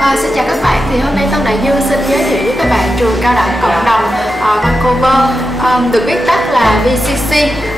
À, xin chào các bạn, thì hôm nay Tân Đại Dương xin giới thiệu với các bạn trường cao đẳng cộng đồng uh, Vancouver. Um, được viết tắt là VCC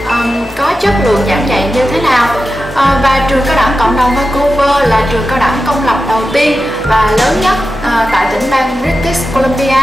um, có chất lượng giảng dạy như thế nào? Uh, và trường cao đẳng cộng đồng Vancouver là trường cao đẳng công lập đầu tiên và lớn nhất uh, tại tỉnh bang British Columbia.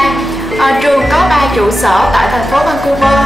Uh, trường có ba trụ sở tại thành phố Vancouver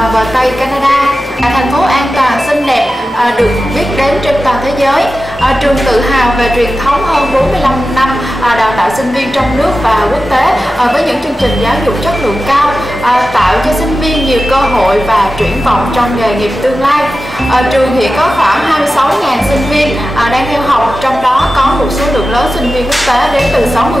uh, bờ Tây Canada. Là thành phố an toàn xinh đẹp uh, được biết đến trên toàn thế giới À, trường tự hào về truyền thống hơn 45 năm à, đào tạo sinh viên trong nước và quốc tế à, với những chương trình giáo dục chất lượng cao à, tạo cho sinh viên nhiều cơ hội và triển vọng trong nghề nghiệp tương lai. À, trường hiện có khoảng 26.000 sinh viên à, đang theo học, trong đó có một số lượng lớn sinh viên quốc tế đến từ 60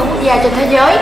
quốc gia trên thế giới.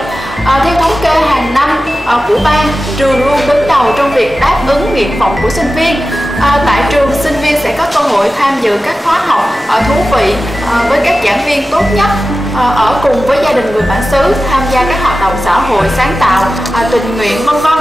À, theo thống kê hàng năm à, của bang, trường luôn đứng đầu trong việc đáp ứng nguyện vọng của sinh viên. À, tại trường, sinh viên sẽ có cơ hội tham dự các khóa học à, thú vị à, với các giảng viên tốt nhất à, ở cùng với gia đình người bản xứ tham gia các hoạt động xã hội sáng tạo à, tình nguyện vân vân.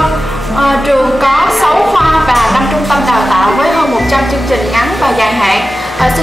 À, trường có 6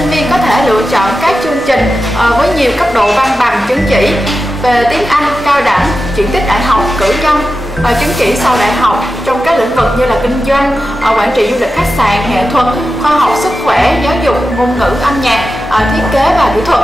sinh viên có thể lựa chọn các chương trình ờ, với nhiều cấp độ văn bằng chứng chỉ về tiếng Anh cao đẳng, chuyển tiếp đại học, cử nhân ờ, chứng chỉ sau đại học trong các lĩnh vực như là kinh doanh, ờ, quản trị du lịch khách sạn, nghệ thuật, khoa học sức khỏe, giáo dục, ngôn ngữ, âm nhạc, thiết kế và kỹ thuật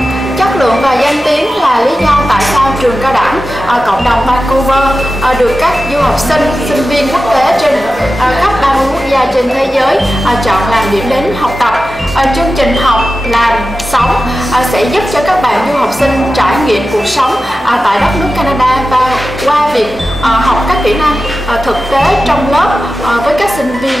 chất lượng và danh tiếng là lý do tại sao trường cao đẳng à, cộng đồng Vancouver à, được các du học sinh, sinh viên quốc tế trên à, khắp 30 quốc gia trên thế giới à, chọn làm điểm đến học tập. Ờ, chương trình học làm sống ờ, sẽ giúp cho các bạn du học sinh trải nghiệm cuộc sống ờ, tại đất nước Canada và qua việc học các kỹ năng thực tế trong lớp với các sinh viên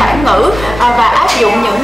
bản ngữ và áp dụng những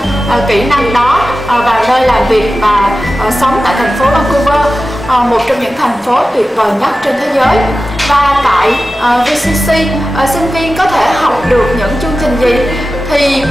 kỹ năng đó vào nơi làm việc và sống tại thành phố Vancouver, một trong những thành phố tuyệt vời nhất trên thế giới. Và tại uh, ờ, VCC, uh, sinh ờ, viên có thể học được những chương trình gì thì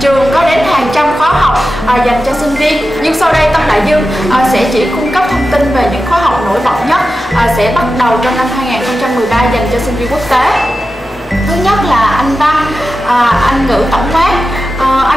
trường có đến hàng trăm khóa học uh, dành cho sinh viên. Nhưng sau đây Tâm Đại Dương uh, sẽ chỉ cung cấp thông tin về những khóa học nổi bật nhất uh, sẽ bắt đầu trong năm 2013 dành cho sinh viên quốc tế. Thứ nhất là Anh văn, à, Anh ngữ tổng quát,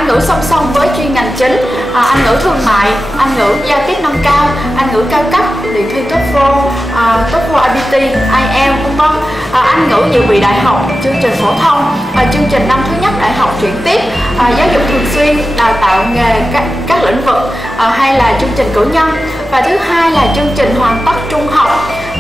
ngữ song song với chuyên ngành chính, à, Anh ngữ thương mại, Anh ngữ giao tiếp nâng cao, Anh ngữ cao cấp, đề thi TOEFL, à, TOEFL IBT, IELTS vân vân. À, Anh ngữ dự bị đại học, chương trình phổ thông, à, chương trình năm thứ nhất đại học chuyển tiếp, à, giáo dục thường xuyên, đào tạo nghề các các lĩnh vực à, hay là chương trình cử nhân. Và thứ hai là chương trình hoàn tất trung học.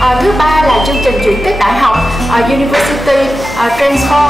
À, thứ ba là chương trình chuyển tiếp đại học, à, University à, Transfer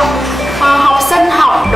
à, học học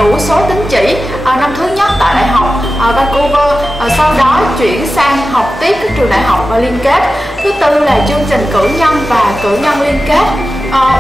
đủ số tín chỉ à, năm thứ nhất tại đại học à, Vancouver. À, sau đó chuyển sang học tiếp các trường đại học và liên kết. Thứ tư là chương trình cử nhân và cử nhân liên kết.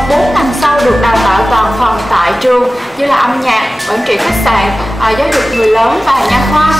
Bốn ngành sau được đào tạo toàn phần tại trường như là âm nhạc quản trị khách sạn à, giáo dục người lớn và nha khoa.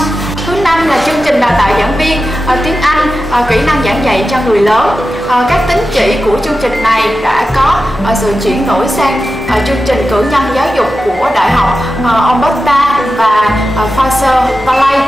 Thứ năm là chương trình đào tạo giảng viên tiếng Anh, à, kỹ năng giảng dạy cho người lớn. à, các tính chỉ của chương trình này đã có à, sự chuyển đổi sang à, chương trình cử nhân giáo dục của Đại học à, Alberta và à, Fraser Valley.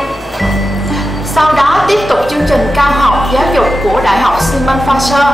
Sau đó tiếp tục chương trình cao học giáo dục của Đại học Simon Fraser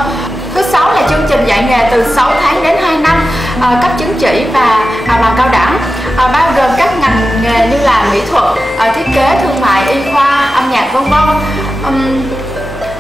Thứ sáu là chương trình dạy nghề từ 6 tháng đến 2 năm à, cấp chứng chỉ và à, bằng cao đẳng à, bao gồm các ngành nghề như là mỹ thuật, à, thiết kế, thương mại, y khoa, âm nhạc vân vân. Um,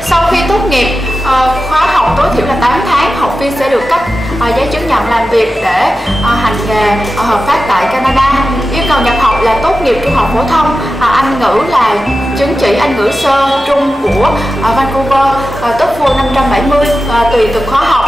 sau khi tốt nghiệp ờ, khóa học tối thiểu là 8 tháng học viên sẽ được cấp ờ, giấy chứng nhận làm việc để ờ, hành nghề hợp pháp tại Canada. Yêu cầu nhập học là tốt nghiệp trung học phổ thông Anh ngữ là chứng chỉ Anh ngữ sơ trung của Vancouver à, TOEFL 570 tùy từng khóa học.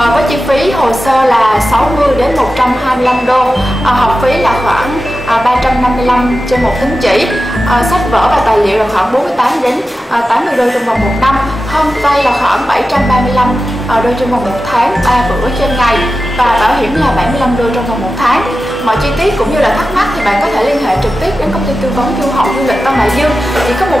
Với chi phí hồ sơ là 60 đến 125 đô học phí là khoảng à, 355 trên một tín chỉ. À, sách vở và tài liệu là khoảng 48 đến à, 80 đô trong vòng một năm. Hôm vay là khoảng 735 à, đô trong vòng một tháng 3 bữa trên ngày. Và bảo hiểm là 75 đô trong vòng một tháng. Mọi chi tiết cũng như là thắc mắc thì bạn có thể liên hệ trực tiếp đến công ty tư vấn du học du lịch Tân Đại Dương. Chỉ có một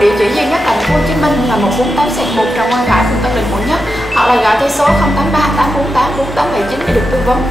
địa chỉ duy nhất thành phố Hồ Chí Minh là 148 1 Trần Quang Khải phường Tân Định quận nhất. Hoặc là gọi theo số 083 848 4879 để được tư vấn.